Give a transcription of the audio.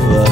over